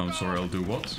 I'm sorry, I'll do what?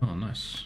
Oh, nice.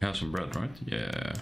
You have some bread, right? Yeah.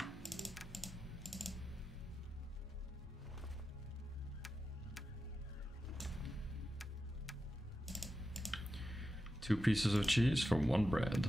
Two pieces of cheese for one bread.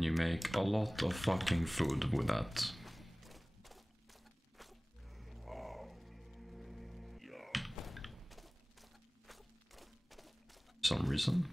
And you make a lot of fucking food with that. Some reason.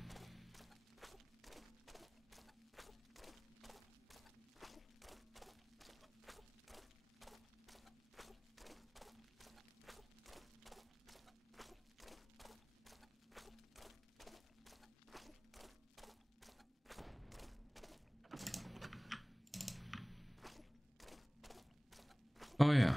Oh yeah.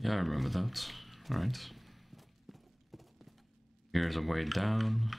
Yeah, I remember that. Alright. Here's a way down.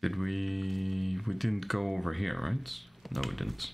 Did we... We didn't go over here, right? No, we didn't.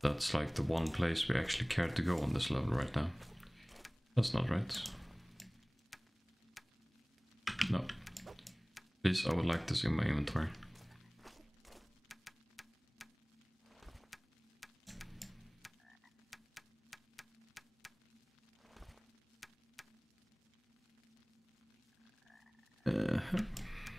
That's like the one place we actually care to go on this level right now. That's not right. No. Please, I would like this in my inventory.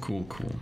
Cool, cool.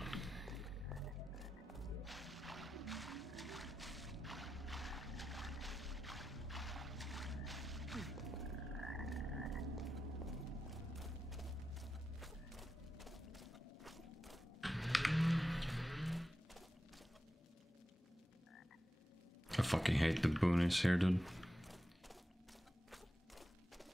I fucking hate the boonies here, dude.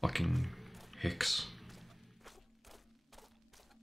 Fucking hicks.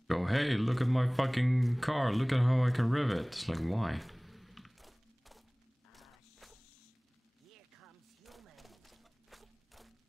Go, hey, look at my fucking car, look at how I can rev it. It's like, why? Here comes human.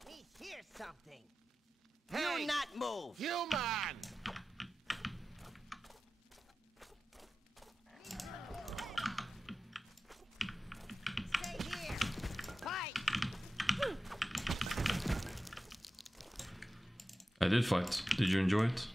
He hears something. Hey! Do not move. Human! Stay here. Fight. I did fight. Did you enjoy it?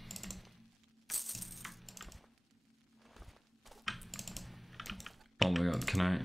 Oh my god, can I...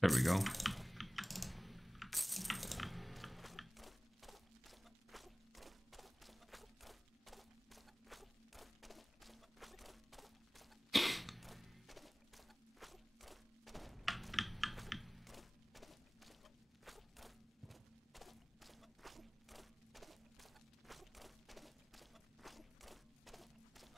There we go.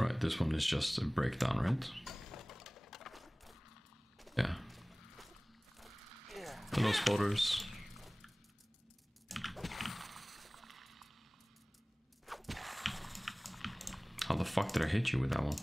Right, this one is just a breakdown, right? Yeah. Hello, spotters. How the fuck did I hit you with that one?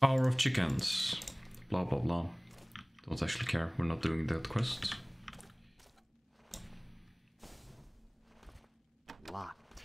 Power of chickens. Blah blah blah. Don't actually care, we're not doing that quest. Locked.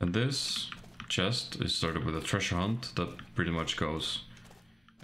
And this chest is started with a treasure hunt that pretty much goes,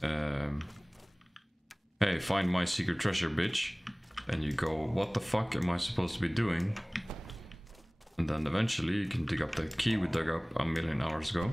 um, hey, find my secret treasure, bitch. And you go, what the fuck am I supposed to be doing? And then eventually you can dig up the key we dug up a million hours ago.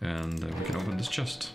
And uh, we can open this chest.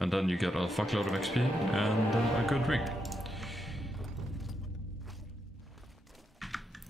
And then you get a fuckload of XP and uh, a good ring.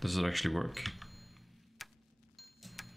Does it actually work?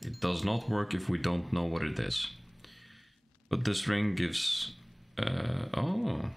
It does not work if we don't know what it is. But this ring gives... Uh, oh.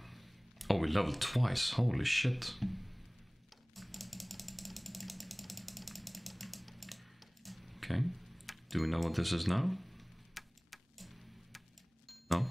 Oh, we leveled twice. Holy shit. Okay. Do we know what this is now? No?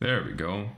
There we go.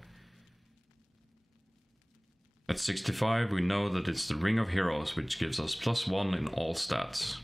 At 65, we know that it's the Ring of Heroes, which gives us plus one in all stats.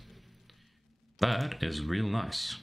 That is real nice.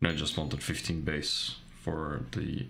And I just wanted 15 base for the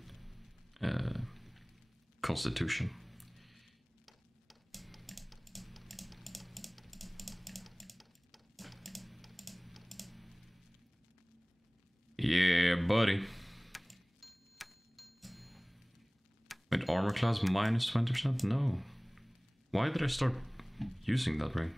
uh, Constitution. Yeah, buddy. Wait, armor class minus 20%? No. Why did I start using that ring?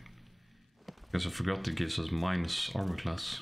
Because I forgot it gives us minus armor class.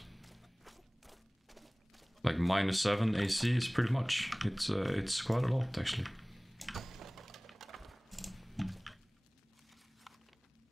Like minus 7 AC is pretty much. It's uh, it's quite a lot actually.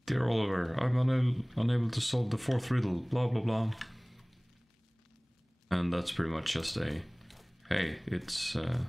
Dear Oliver, I'm unable, unable to solve the fourth riddle, blah blah blah. And that's pretty much just a, hey, it's, uh,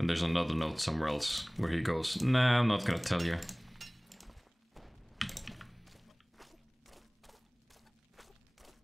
and there's another note somewhere else where he goes, nah, I'm not gonna tell you.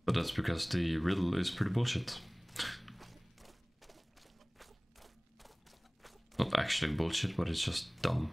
But that's because the riddle is pretty bullshit. Not actually bullshit, but it's just dumb.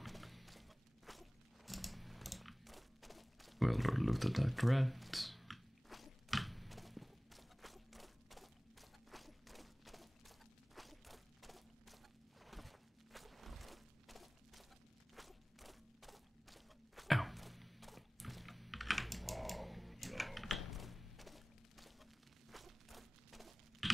We'll look at that rat.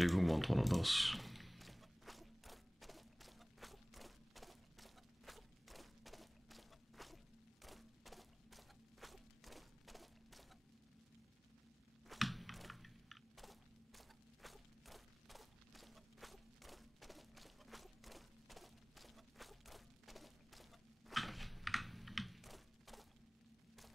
Actually, we want one of those.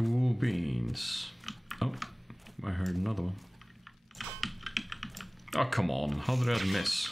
Cool beans. Oh, I heard another one. Oh, come on. How did I miss?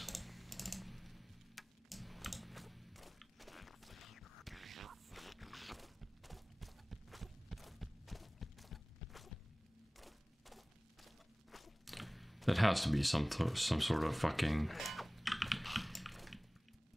That has to be some some sort of fucking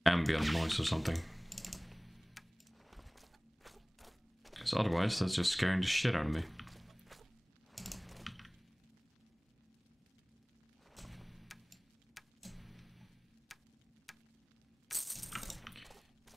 ambient noise or something. Because otherwise, that's just scaring the shit out of me.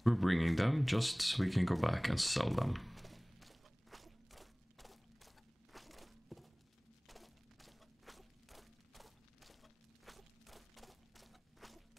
We're bringing them just so we can go back and sell them.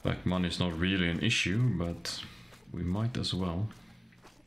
Like money's not really an issue, but we might as well.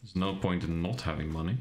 There's no point in not having money.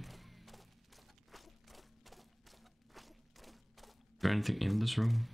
There anything in this room?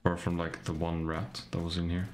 Apart from like the one rat that was in here?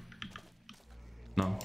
No.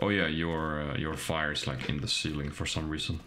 Oh yeah, your uh, your fire is like in the ceiling for some reason.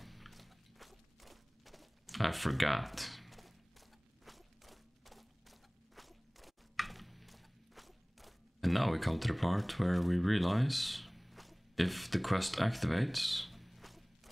I forgot. And now we come to the part where we realize if the quest activates,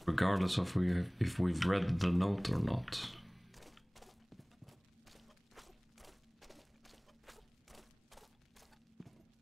regardless of we if we've read the note or not.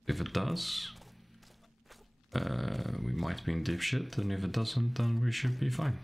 If it does, uh, we might be in deep shit, and if it doesn't, then we should be fine.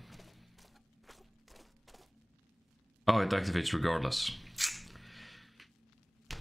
Oh, it activates regardless.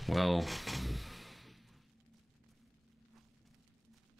Well,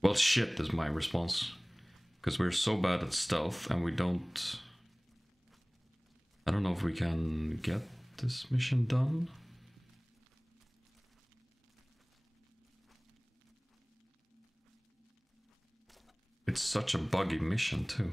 Well, shit is my response. Because we're so bad at stealth and we don't... I don't know if we can get this mission done. It's such a buggy mission too.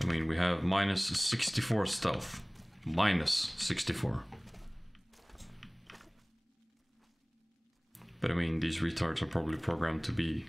I mean, we have minus 64 stealth. Minus 64. But I mean, these retards are probably programmed to be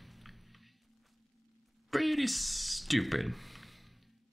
pretty stupid.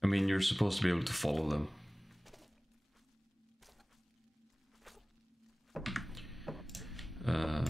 I mean, you're supposed to be able to follow them. Uh,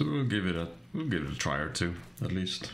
we'll give it a at least.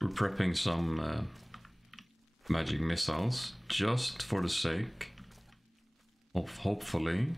We're prepping some uh, magic missiles just for the sake of hopefully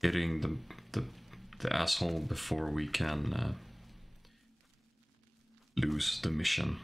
hitting the the, asshole before we can uh, lose the mission.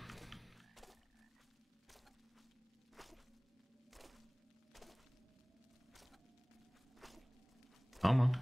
Come on.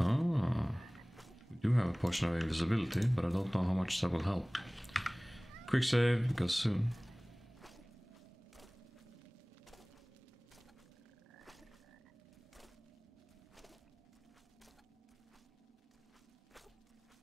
Ah, we do have a potion of invisibility, but I don't know how much that will help. Quick save, because soon.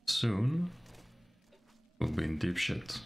Soon, we'll be in deep shit.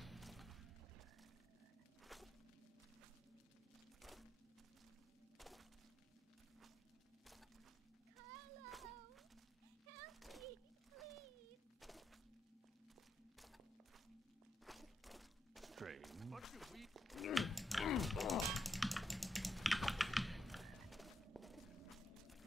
Strange.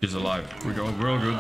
She's alive. We're going. We're all good.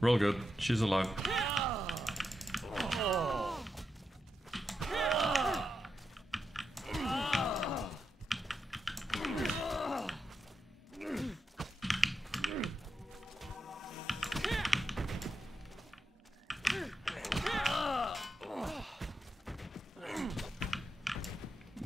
We're all good. She's alive.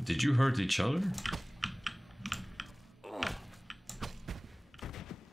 Did you hurt each other?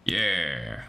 Yeah.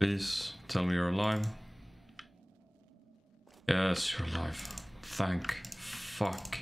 Please tell me you're alive. Yes, you're alive. Thank fuck.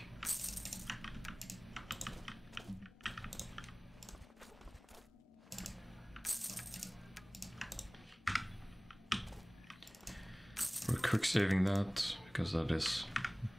We're quick saving that because that is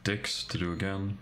dicks to do again.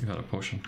You had a potion.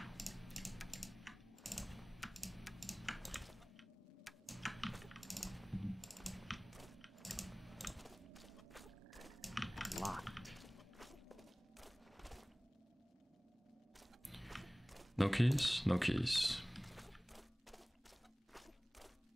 No keys, no keys.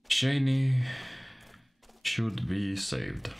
Shaney should be saved.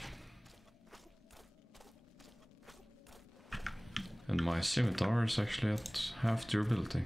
And my scimitar is actually at half durability.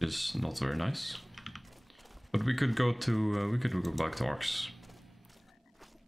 Is not very nice. But we could go to uh, we could go back to Arx.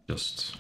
Just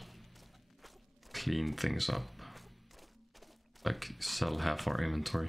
clean things up. Like sell half our inventory.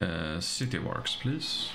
Uh, City Works, please.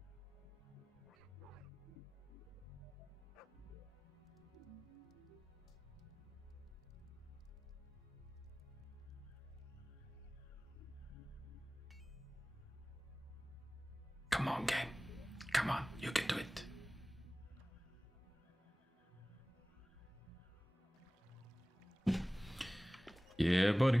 Yeah, buddy.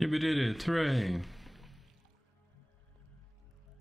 Yeah, we did it. Hooray.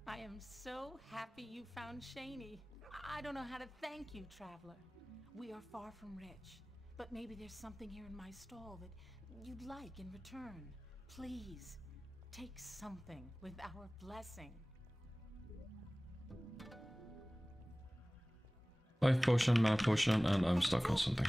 I am so happy you found Shaney. I don't know how to thank you, traveler. We are far from rich, but maybe there's something here in my stall that you'd like in return. Please, take something with our blessing. Life potion, mana potion, and I'm stuck on something.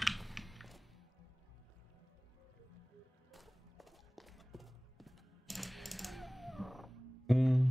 Mm.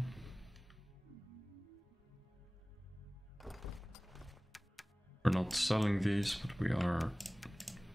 We're not selling these, but we are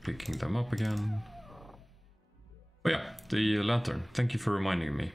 picking them up again. Oh yeah, the lantern. Thank you for reminding me.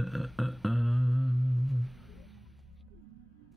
Uh, uh, uh, uh.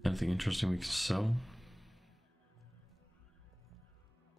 Anything interesting we can sell?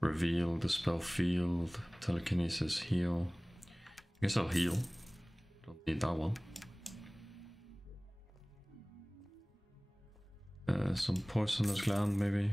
Reveal, dispel field, telekinesis, heal. I guess I'll heal. Don't need that one. Uh, some poisonous gland, maybe.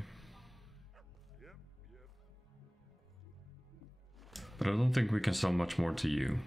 But I don't think we can sell much more to you.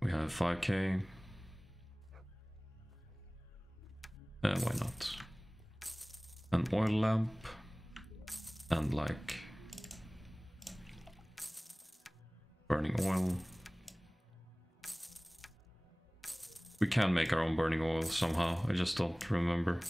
We have 5k. Uh, why not? An oil lamp. And like... Burning oil. We can make our own burning oil somehow, I just don't remember.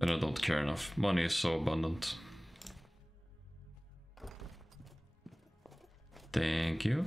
And I don't care enough. Money is so abundant. Thank you.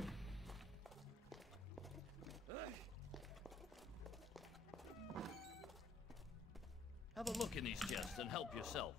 Have a look in these chests and help yourself.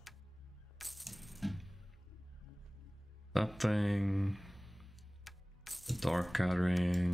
That thing. The dark gathering.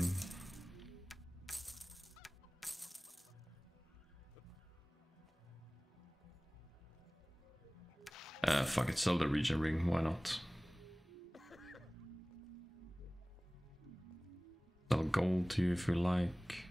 Uh, fuck it, sell the region ring, why not? Sell gold to you if you like.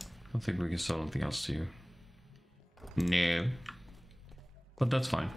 I don't think we can sell anything else to you. No. But that's fine.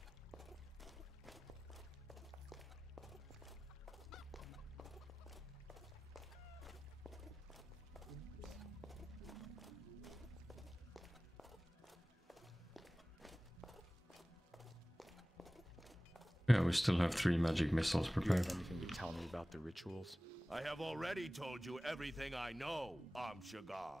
Yeah, we still have three magic missiles Do you prepared. have anything to tell me about the rituals? I have already told you everything I know, Amshagar.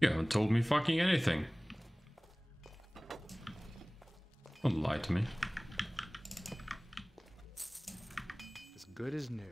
You haven't told me fucking anything. Don't lie to me. As good as new.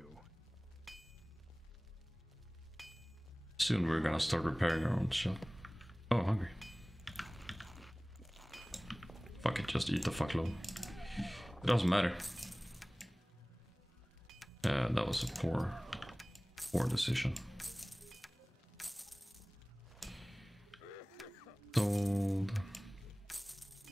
Soon we're gonna start repairing our own shop. Oh, hungry. Fuck it, just eat the fuckload. It doesn't matter. Uh, that was a poor, poor decision.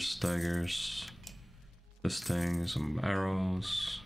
Daggers, daggers. This thing, some arrows.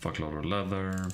Fuckload of leather.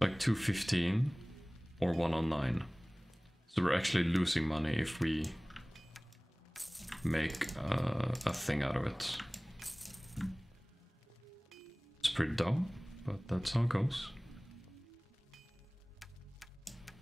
like 215 or 109. So we're actually losing money if we make uh, a thing out of it. Pretty dumb, but that's how it goes.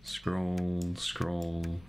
Scroll, scroll.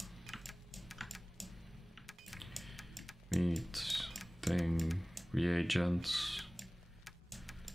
Meat, thing, reagents.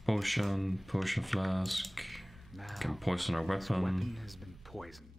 Potion, potion flask. Now, Can poison our weapon. weapon has been poisoned.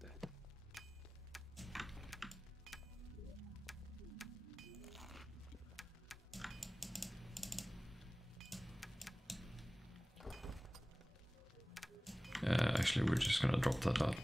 Uh, actually, we're just gonna drop that out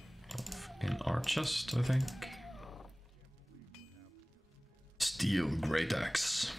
in our chest, I think. Steel Great Axe.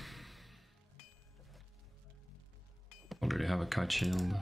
Already have a kite shield.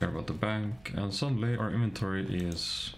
Care about the bank, and suddenly our inventory is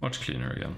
much cleaner again.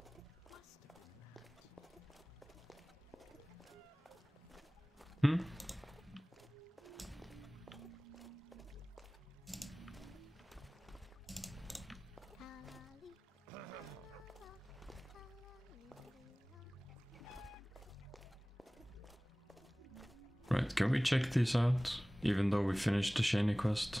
Check these out? Even though we finished the Shani quest?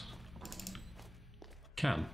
Can.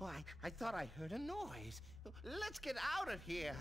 Oh, I, I thought I heard a noise. Let's get out of here.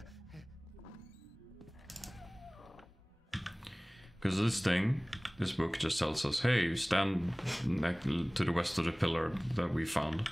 Because this thing, this book just tells us, hey, stand next to the west of the pillar that we found.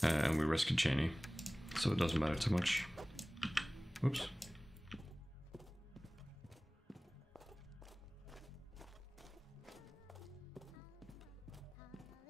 Uh, and we rescued Cheney. So it doesn't matter too much. Oops.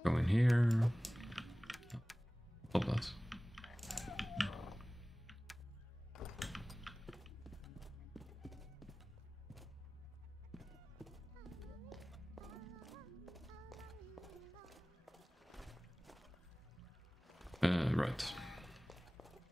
Go in here. Hold that. Uh, right.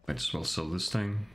Might as well sell this thing.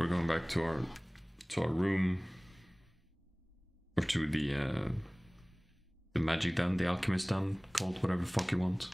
We're going back to our to our room or to the uh, the magic den, the alchemist den, called whatever fuck you want.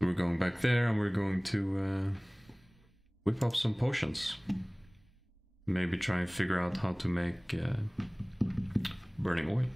We're going back there and we're going to uh, whip up some potions. Maybe try and figure out how to make uh, burning oil.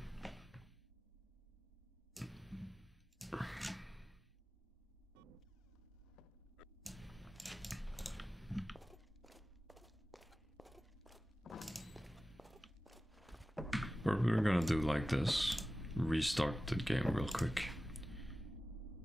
We're gonna do like this. Restart the game real quick.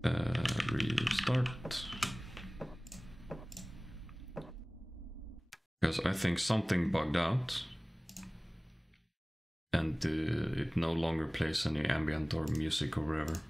Uh, restart. Because I think something bugged out. And uh, it no longer plays any ambient or music or whatever.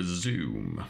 Resume.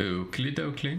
Oakley dokley.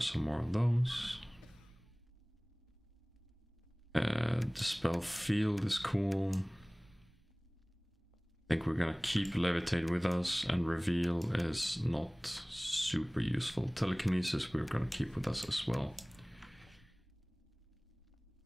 Some more of those. Uh, Dispel Field is cool. I think we're gonna keep Levitate with us, and Reveal is not super useful. Telekinesis we're gonna keep with us as well.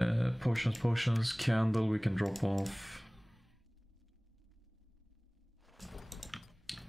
Uh, potions, potions, Candle we can drop off.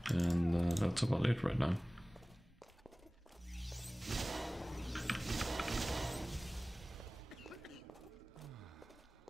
And uh, that's about it right now.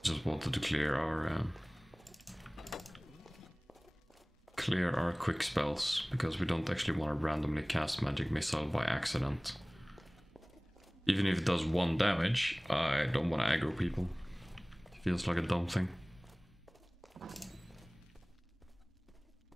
Just wanted to clear our um, clear our quick spells because we don't actually want to randomly cast magic missile by accident. Even if it does one damage, I don't want to aggro people. Feels like a dumb thing.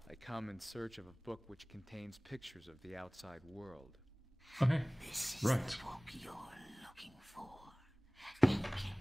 I come in search of a book which contains pictures of the outside world. Okay, This is right. the book you're looking for. Take it.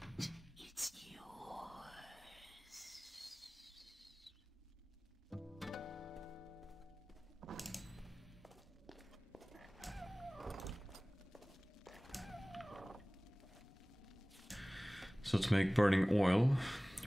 To make burning oil,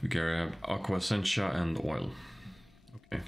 we grab aqua essentia and oil. Okay.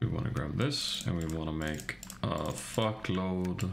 We want to grab this and we want to make a fuckload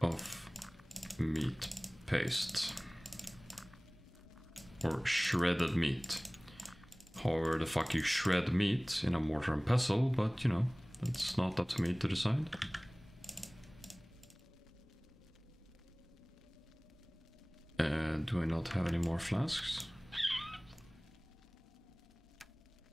of meat paste or shredded meat. However the fuck you shred meat in a mortar and pestle, but you know, it's not up to me to decide. Uh, do I not have any more flasks?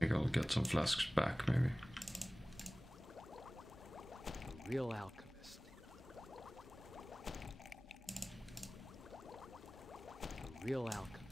I think I'll get some flasks back, maybe. Real alchemist. A real alchemist.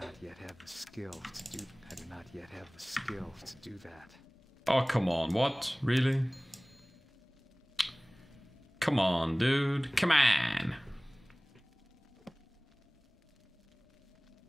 Not yet have the skill to do I do not yet have the skill to do that. Oh, come on. What? Really? Come on, dude. Come on.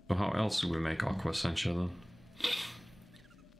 So how else do we make aqua essentia then?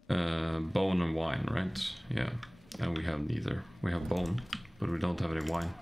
Uh, bone and wine, right? Yeah. And we have neither. We have bone, but we don't have any wine.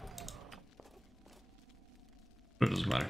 But it doesn't matter.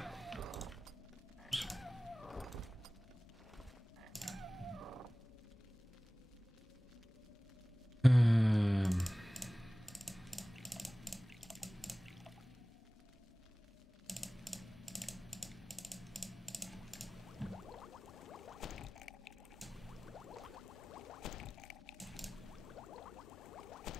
Um,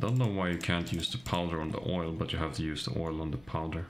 Don't know why you can't use the powder on the oil, but you have to use the oil on the powder.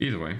Either way.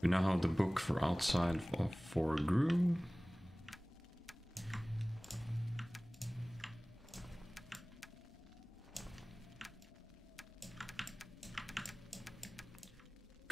We now have the book for outside of for Gru.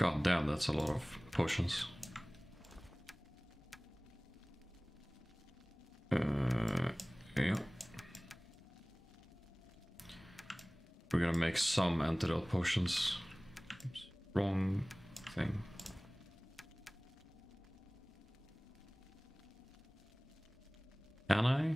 God damn, that's a lot of potions. Uh, yeah. We're gonna make some antidote potions. Oops, wrong thing. Can I?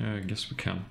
Yeah, I guess we can.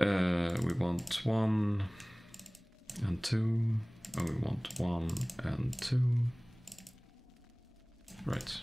Uh, we want one and two, and we want one and two. Right.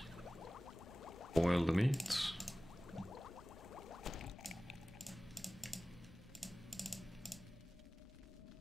Boil the meat.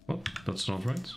What? That's not right.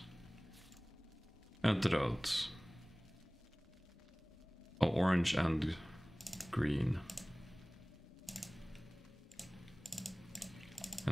Antidote. Oh, orange and green.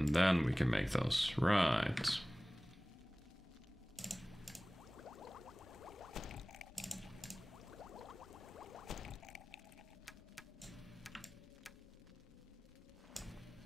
And then we can make those. Right.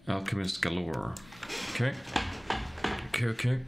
Alchemist galore. Okay. Okay, okay.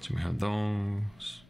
So we have those.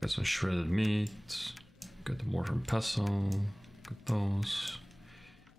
Got some shredded meat. Got the mortar and pestle. Got those.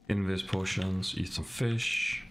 Invis potions. Eat some fish.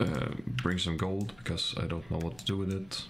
Uh, bring some gold because I don't know what to do with it.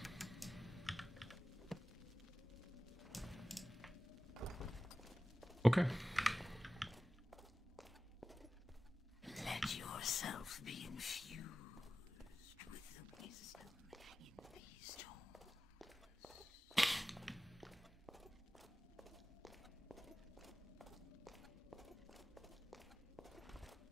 Okay. Let yourself be infused with the wisdom in these tomes.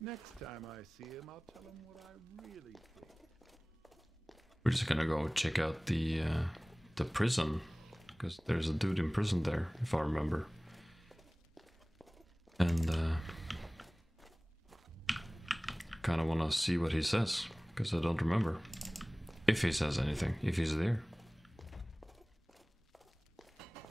Next time I see him, I'll tell him what I really think. We're just gonna go check out the uh, the prison because there's a dude in prison there, if I remember. And uh, kind of want to see what he says because I don't remember if he says anything, if he's there.